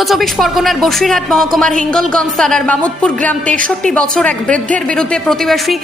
উত্তর চব্বিশ পরগনার বসিরহাট মহকুমার হিঙ্গলগঞ্জ থানার মামুদপুর গ্রাম তেষট্টি বছর এক বৃদ্ধের বিরুদ্ধে প্রতিবেশী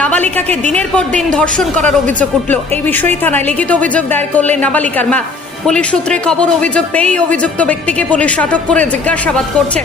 নাবালিকাকে দিনের পর দিন ধর্ষণ করার অভিযোগ উঠল। এই বিষয়ে থানায় লিখিত অভিযোগ দায়ের করলেন নাবালিকার মা। পুলিশ সূত্রে খবর, অভিযোগ পেয়েই অভিযুক্ত ব্যক্তিকে পুলিশ আটক করে জিজ্ঞাসাবাদ করছে।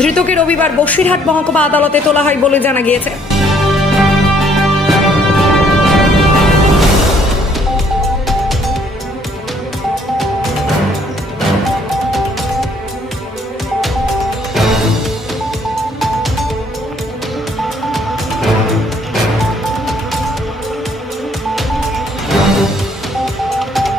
ধৃতকে রবিবার বসিরহাট মহকুমা আদালতে তোলা হয় বলে জানা গিয়েছে।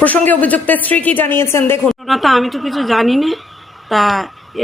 প্রসঙ্গে অভিযুক্তের স্ত্রী কি জানিয়েছেন? দেখুন। ঘটনাটা আমি তো কিছু জানি না তা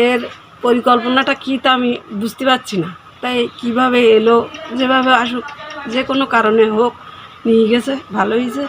এর পরিকল্পনাটা কী তা আমি বুঝতে পারছি না। তাই কীভাবে এলো যেভাবে আসুক যে কোনো কারণে হোক নিয়ে গেছে ভালো হয়েছে।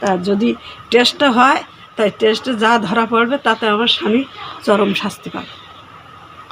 তা যদি টেস্টটা হয় তাই টেস্টে যা ধরা পড়বে তাতে আমার স্বামী চরম শাস্তি পাবে।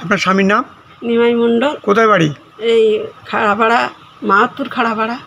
আপনার স্বামীর নাম? নিমাই মণ্ডল। কোথায় বাড়ি? এই খাড়াপাড়া মাহাতপুর খাড়াপাড়া।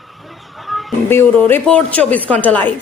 ব্যুরো রিপোর্ট, চব্বিশ ঘণ্টা লাইভ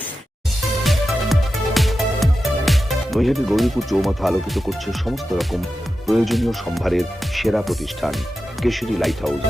নৈহাটি গৌরীপুর চৌমাথা আলোকিত করছে সমস্ত রকম প্রয়োজনীয় সম্ভারের সেরা প্রতিষ্ঠান, কেশরী লাইট হাউস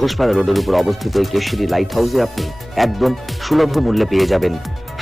ঘোষপাড়া রোডের উপর অবস্থিত এই কেশরী লাইট হাউসে আপনি একদম সুলভ মূল্যে পেয়ে যাবেন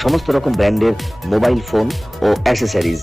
সমস্ত রকম ব্র্যান্ডের মোবাইল ফোন ও অ্যাসেসরিজ